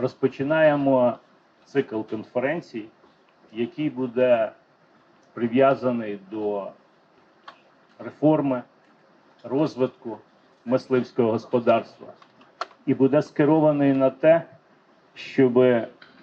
розпочинаємо цикл конференцій, який буде прив'язаний до реформи, розвитку мисливського господарства і буде скерований на те, щоб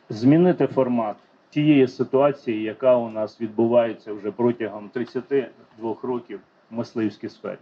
змінити формат тієї ситуації, яка у нас відбувається вже протягом 32 років в мисливській сфері.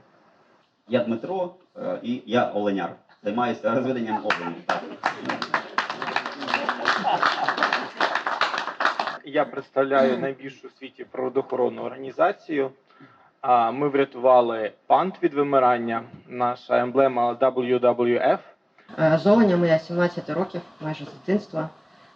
Я Дмитро е, і я оленяр. Займаюся розведенням оленів. Я представляю найбільшу у світі природоохоронну організацію. Ми врятували панд від вимирання. Наша емблема WWF. Е, З оленями я 17 років, майже з дитинства.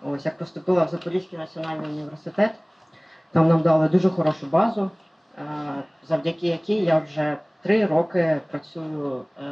Ось як поступила в Запорізький національний університет. Там нам дали дуже хорошу базу, е, завдяки якій я вже три роки працюю е,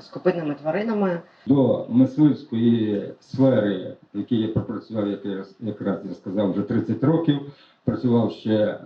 з копитними тваринами. до мисливської сфери, в якій я пропрацював, як я, якраз я сказав, вже 30 років. Працював ще е,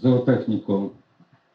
зоотехніком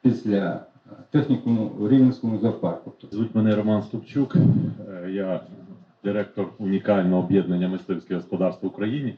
після технікуму у Рівненському зоопарку. Звуть мене Роман Ступчук. Е, Я директор унікального об'єднання мисливське господарство в Україні.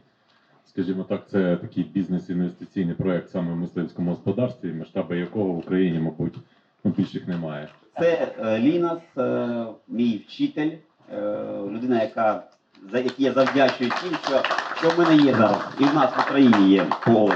Скажімо так, це такий бізнес-інвестиційний проект саме в мисливському господарстві, масштаби якого в Україні, мабуть, ну, більших немає. Це е, Лінас, е, мій вчитель, е, людина, яка за якій я завдячую тим, що, що в мене є зараз. І в нас в Україні є по.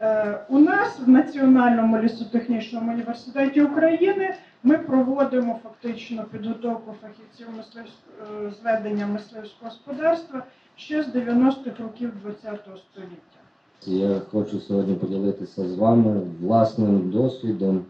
Е, У нас в Національному лісотехнічному університеті України ми проводимо фактично підготовку фахівців мисливськ- е, з ведення мисливського господарства ще з 90-х років ХХ століття. Я хочу сьогодні поділитися з вами власним досвідом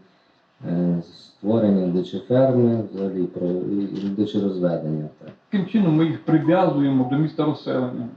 створення дичиферми, взагалі про і- і дичирозведення. Так. Таким чином ми їх прив'язуємо до міста розселення.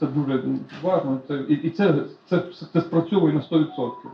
Це дуже важливо. Це, і і це, це, це спрацьовує на 100%.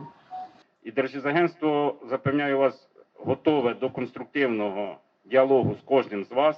І Держлісагентство запевняю вас готове до конструктивного діалогу з кожним з вас,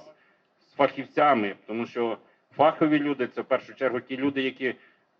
з фахівцями, тому що фахові люди це в першу чергу ті люди, які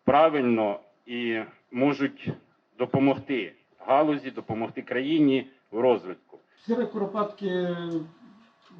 правильно і можуть допомогти галузі, допомогти країні в розвитку. Серой куропатки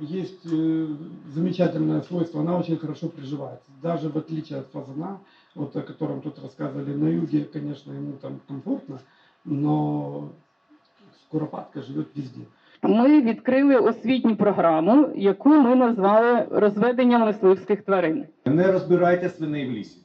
есть замечательное свойство, она очень хорошо приживается. Даже в отличие от фазана, вот о котором тут рассказывали на юге, конечно, ему там комфортно, но куропатка живет везде. Ми відкрили освітню програму, яку ми назвали розведення мисливських тварин. Не розбирайте свиней в лісі.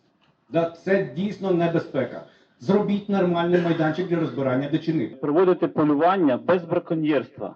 Да, Це дійсно небезпека. Зробіть нормальний майданчик для розбирання дичини. Проводити полювання без браконьєрства,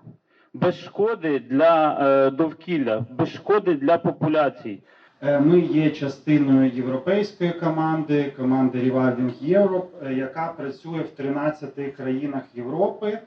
без шкоди для е, довкілля, без шкоди для популяцій. Е, Ми є частиною європейської команди, команди Reviving Europe, е, яка працює в 13 країнах Європи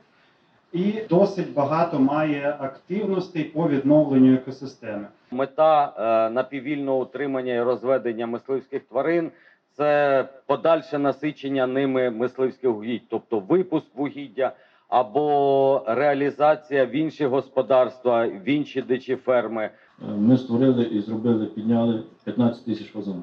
і досить багато має активностей по відновленню екосистеми. Мета е, напіввільного утримання і розведення мисливських тварин це подальше насичення ними мисливських угідь, тобто випуск вугіддя або реалізація в інші господарства, в інші дичі ферми. Ми створили і зробили, підняли 15 тисяч фазанів.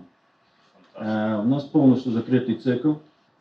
Е, У нас повністю закритий цикл.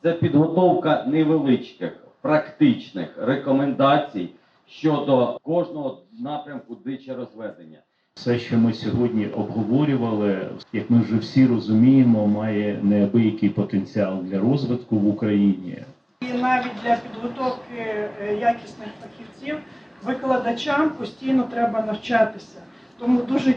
Це підготовка невеличких практичних рекомендацій щодо кожного напрямку дичі розведення. Все, що ми сьогодні обговорювали, як ми вже всі розуміємо, має неабиякий потенціал для розвитку в Україні. І навіть для підготовки е, якісних фахівців викладачам постійно треба навчатися. Тому дуже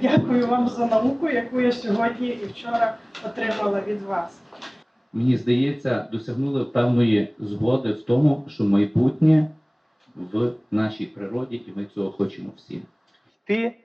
дякую вам за науку, яку я сьогодні і вчора отримала від вас. мені здається, досягнули певної згоди в тому, що майбутнє в нашій природі, і ми цього хочемо всі. Йти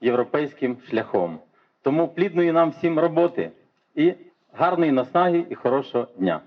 європейським шляхом. Тому плідної нам всім роботи і гарної наснаги і хорошого дня.